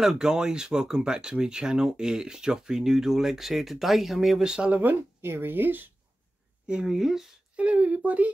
Hello guys, welcome back to my channel. It's Joffy Noodlelegs here today. I'm here with Sullivan. Here he is. Here he is. Hello everybody.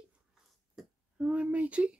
Alright matey.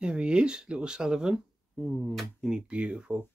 There he is, little Sullivan. Hmm, isn't he beautiful?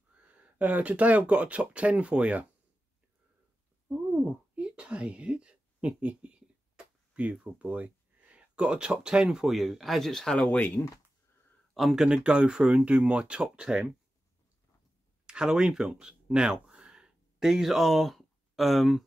Uh, today I've got a top 10 for you. Oh, you tired? beautiful boy. Got a top 10 for you. As it's Halloween, I'm going to go through and do my top 10 Halloween films. Now, these are um,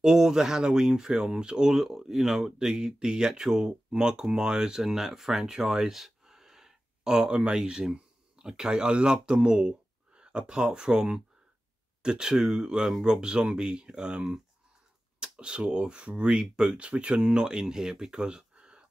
all the Halloween films, all you know, the the actual Michael Myers and that franchise are amazing. Okay, I love them all, apart from the two um, Rob Zombie um, sort of reboots, which are not in here because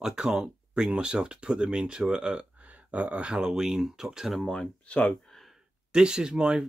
I can't bring myself to put them into a, a, a Halloween top ten of mine. So this is my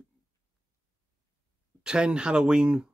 10 Halloween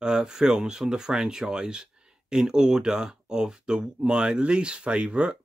uh, films from the franchise in order of the my least favourite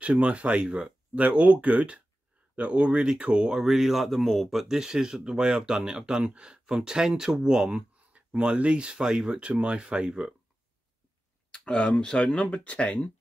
to my favourite. They're all good. They're all really cool. I really like them all. But this is the way I've done it. I've done from 10 to 1, my least favourite to my favourite. Um, so number 10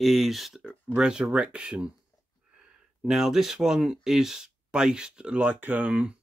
is Resurrection. Now this one is based like um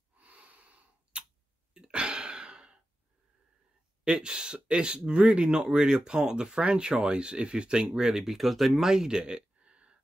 it's it's really not really a part of the franchise if you think really because they made it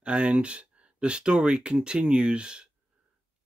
and the story continues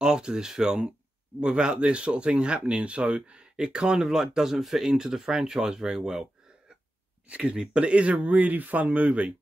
after this film without this sort of thing happening. So it kind of like doesn't fit into the franchise very well. Excuse me. But it is a really fun movie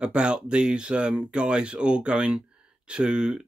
about these um, guys all going to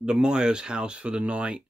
the Myers house for the night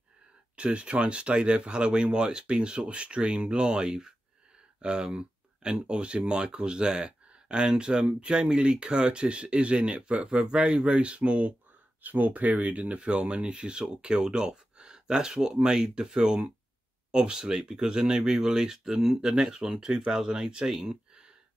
to try and stay there for Halloween while it's been sort of streamed live. Um, and obviously Michael's there. And um, Jamie Lee Curtis is in it for, for a very, very small small period in the film and then she's sort of killed off. That's what made the film obsolete because then they re-released the, the next one, 2018,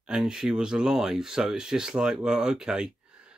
and she was alive. So it's just like, well, okay,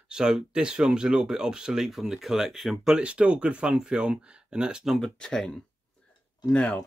so this film's a little bit obsolete from the collection, but it's still a good fun film, and that's number 10. Now,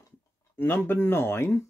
number 9.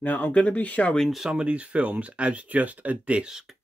Now, I'm going to be showing some of these films as just a disc,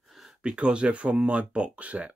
because they're from my box set.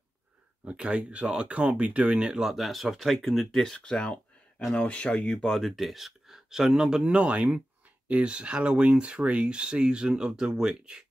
Okay, so I can't be doing it like that, so I've taken the discs out, and I'll show you by the disc. So number 9 is Halloween 3 Season of the Witch.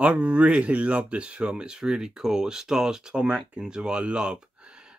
I really love this film. It's really cool. It stars Tom Atkins, who I love.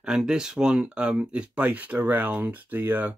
And this one um, is based around the uh,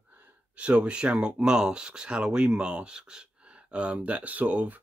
Silver Shamrock masks, Halloween masks, um, that sort of,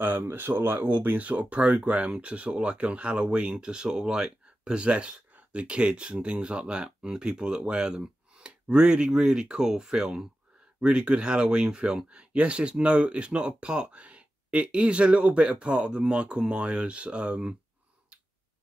um, sort of like all being sort of programmed to sort of like on Halloween to sort of like possess the kids and things like that and the people that wear them. Really, really cool film. Really good Halloween film. Yes, it's no, it's not a part it is a little bit a part of the Michael Myers um,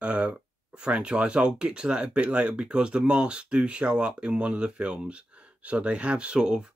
uh, franchise. I'll get to that a bit later because the masks do show up in one of the films, so they have sort of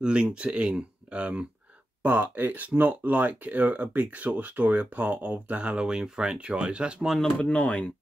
linked it in. Um, but it's not like a, a, big sort of story a part of the Halloween franchise. That's my number nine.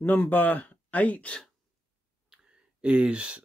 Number eight is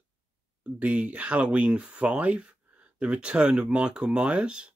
the Halloween 5, The Return of Michael Myers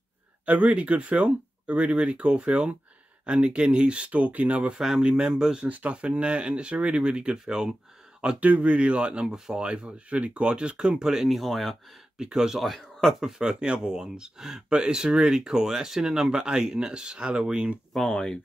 a really good film, a really, really cool film. And again, he's stalking other family members and stuff in there. And it's a really, really good film. I do really like number five. It's really cool. I just couldn't put it any higher because I, I prefer the other ones. But it's really cool. That's in at number eight, and that's Halloween 5.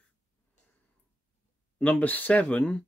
Number seven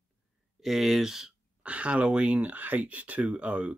is Halloween H2O.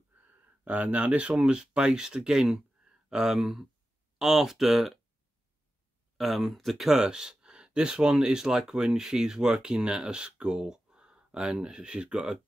Uh, now, this one was based again um, after um, the curse. This one is like when she's working at a school and she's got a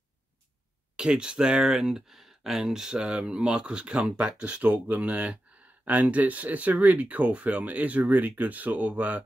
kids there and and um, Michael's come back to stalk them there. And it's it's a really cool film. It is a really good sort of uh,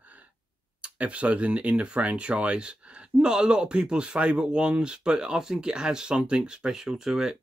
episode in in the franchise. Not a lot of people's favourite ones, but I think it has something special to it.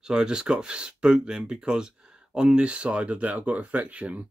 So I just got spooked then because on this side of that I've got affection,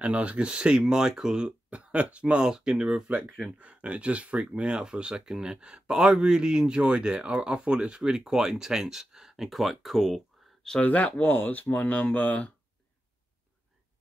and I can see Michael mask in the reflection and it just freaked me out for a second there but I really enjoyed it I, I thought it was really quite intense and quite cool So that was my number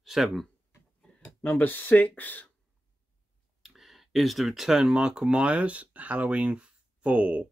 seven. Number six is The Return Michael Myers, Halloween 4.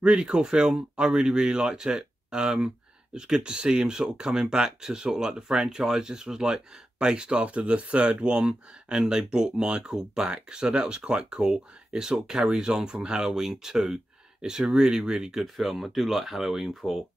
Really cool film. I really, really liked it. Um, it's good to see him sort of coming back to sort of like the franchise. This was like based after the third one and they brought Michael back. So that was quite cool. It sort of carries on from Halloween 2. It's a really, really good film. I do like Halloween 4.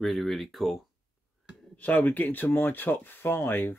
Really, really cool. So we're getting to my top five.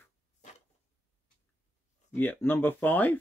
Yep, number five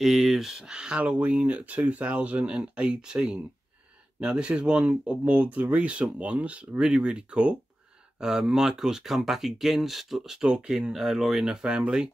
is Halloween 2018. Now this is one of more of the recent ones. Really, really cool. Uh, Michael's come back again, st stalking uh, Laurie and her family.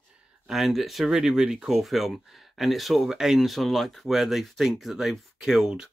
And it's a really, really cool film. And it sort of ends on like where they think that they've killed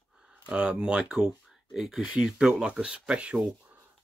uh, Michael. Because she's built like a special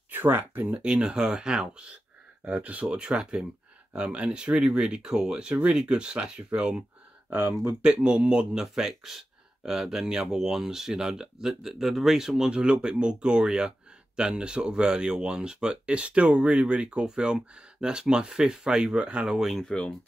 trap in, in her house uh, to sort of trap him. Um, and it's really, really cool. It's a really good slasher film um, with a bit more modern effects uh, than the other ones. You know, the, the, the recent ones are a little bit more gorier than the sort of earlier ones, but it's still a really, really cool film. That's my fifth favourite Halloween film.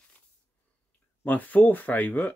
My fourth favourite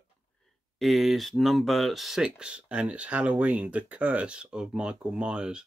is number six, and it's Halloween, The Curse of Michael Myers.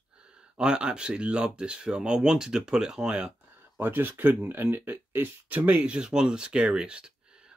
I absolutely love this film. I wanted to put it higher, but I just couldn't. And it, it's to me, it's just one of the scariest.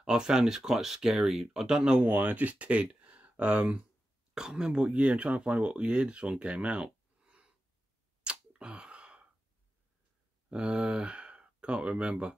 I found this quite scary. I don't know why. I just did. Um, can't remember what year. I'm trying to find what year this one came out. Uh, can't remember.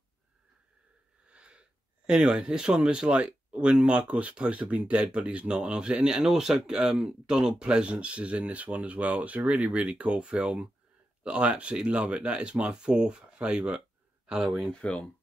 Anyway, this one was like when Michael's supposed to have been dead, but he's not, and obviously, and, and also um, Donald Pleasence is in this one as well. It's a really, really cool film. I absolutely love it. That is my fourth favourite Halloween film.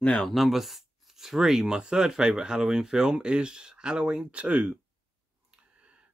Now, number th three, my third favourite Halloween film is Halloween 2.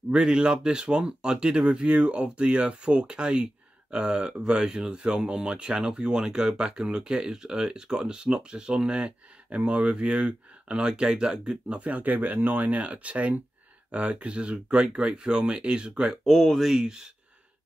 Really love this one. I did a review of the uh, 4K uh, version of the film on my channel. If you want to go back and look at it, it's, uh, it's got a synopsis on there and my review. And I gave that a good, I think I gave it a 9 out of 10 because uh, it's a great, great film. It is great. All these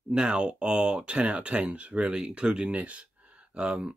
now are 10 out of 10s, really, including this. Um,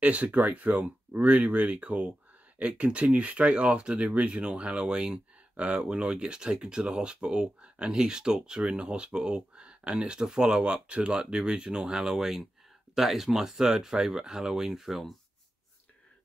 it's a great film. Really, really cool. It continues straight after the original Halloween uh, when Laurie gets taken to the hospital and he stalks her in the hospital and it's the follow up to like the original Halloween. That is my third favourite Halloween film.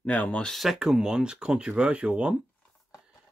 Now my second one's controversial one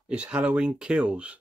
is Halloween Kills.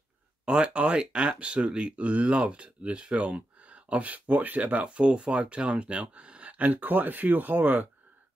I I absolutely loved this film. I've watched it about four or five times now and quite a few horror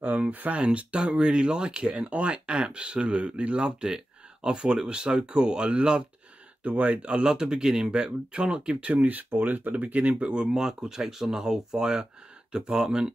um, fans don't really like it and I absolutely loved it. I thought it was so cool. I loved the way I love the beginning bit. Try not to give too many spoilers, but the beginning bit where Michael takes on the whole fire department,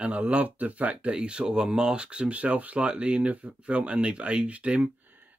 and I loved the fact that he sort of unmasks himself slightly in the film, and they've aged him.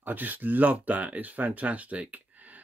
I just love that. It's fantastic.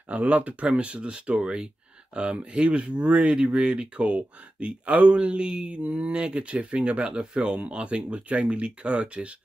I love the premise of the story. Um, he was really, really cool. The only negative thing about the film, I think, was Jamie Lee Curtis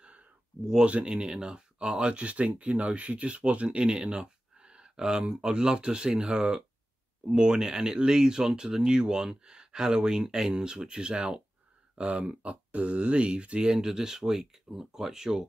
wasn't in it enough. I, I just think, you know, she just wasn't in it enough. Um, I'd love to have seen her more in it. And it leads on to the new one, Halloween Ends, which is out, um, I believe, the end of this week. I'm not quite sure.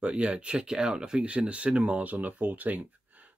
But yeah, check it out. I think it's in the cinemas on the 14th.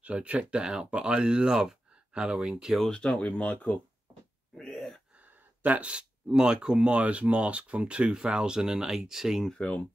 So check that out. But I love Halloween Kills, don't we, Michael? Yeah. That's Michael Myers' Mask from 2018 film.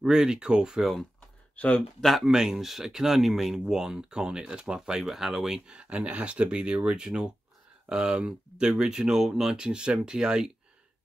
Really cool film. So that means, it can only mean one, can't it? That's my favourite Halloween. And it has to be the original. Um, the original 1978.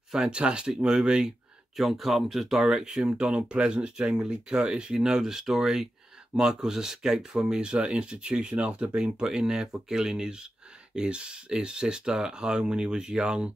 Fantastic movie. John Carpenter's direction. Donald Pleasence, Jamie Lee Curtis. You know the story. Michael's escaped from his uh, institution after being put in there for killing his his his sister at home when he was young,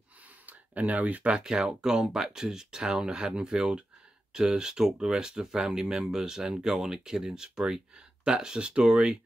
and now he's back out, gone back to his town of Haddonfield, to stalk the rest of the family members and go on a killing spree. That's the story.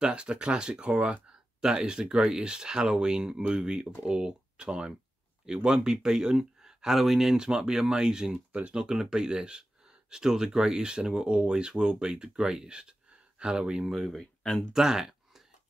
That's the classic horror. That is the greatest Halloween movie of all time. It won't be beaten. Halloween Ends might be amazing, but it's not going to beat this. Still the greatest, and it will always will be the greatest Halloween movie. And that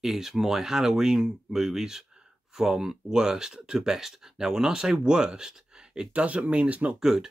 is my Halloween movies from worst to best. Now, when I say worst, It doesn't mean it's not good.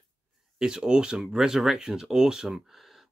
It's awesome. Resurrection's awesome.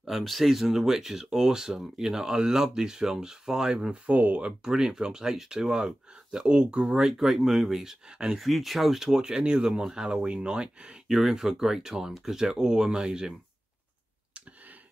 Um, Season of the Witch is awesome. You know, I love these films. Five and four are brilliant films. H2O. They're all great, great movies. And if you chose to watch any of them on Halloween night, you're in for a great time because they're all amazing.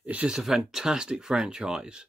It's just a fantastic franchise.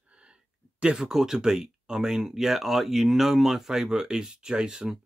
Difficult to beat. I mean, yeah, I, you know my favourite is Jason,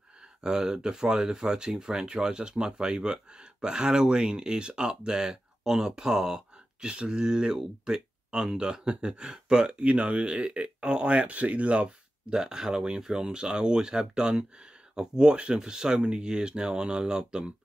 uh, the Friday the 13th franchise. That's my favourite. But Halloween is up there on a par, just a little bit under. but, you know, it, it, I absolutely love that Halloween films. I always have done. I've watched them for so many years now and I love them.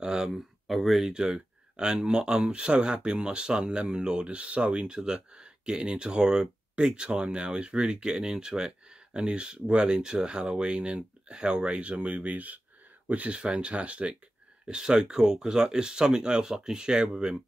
Um, I really do. And my, I'm so happy my son, Lemon Lord, is so into the getting into horror big time now. He's really getting into it, and he's well into Halloween and Hellraiser movies, which is fantastic. It's so cool because it's something else I can share with him.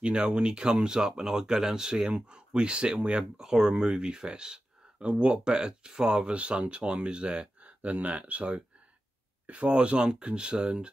You know, when he comes up and I go down and see him, we sit and we have horror movie fest. And what better father son time is there than that? So, as far as I'm concerned,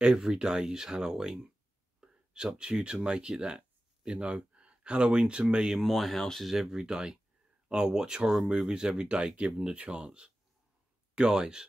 every day is Halloween. It's up to you to make it that, you know. Halloween to me in my house is every day. I watch horror movies every day given the chance. Guys,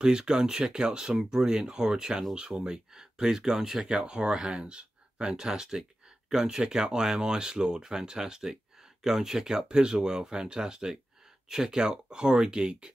please go and check out some brilliant horror channels for me. Please go and check out Horror Hands. Fantastic. Go and check out I Am Ice Lord. Fantastic. Go and check out Pizzlewell. Fantastic. Check out Horror Geek.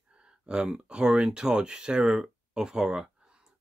Um, horror in Todge. Sarah of Horror.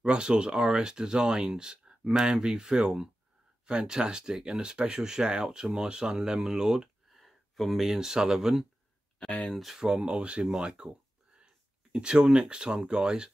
Russell's RS Designs. Manvy Film fantastic. And a special shout out to my son Lemon Lord from me and Sullivan and from obviously Michael. Until next time, guys,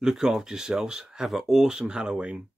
look after yourselves. Have an awesome Halloween.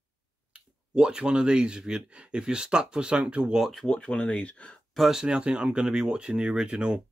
Watch one of these if you if you're stuck for something to watch. Watch one of these. Personally, I think I'm going to be watching the original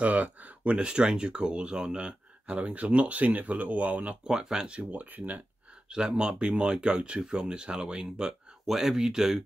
uh, When a Stranger Calls on uh, Halloween because I've not seen it for a little while and I quite fancy watching that. So that might be my go-to film this Halloween. But whatever you do,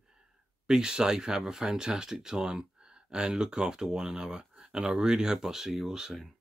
be safe, have a fantastic time, and look after one another. And I really hope I'll see you all soon.